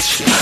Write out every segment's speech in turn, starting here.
Bitch.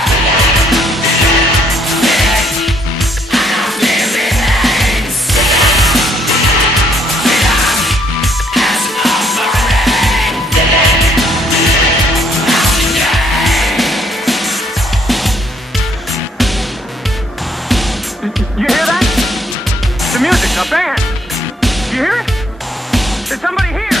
There's somebody here!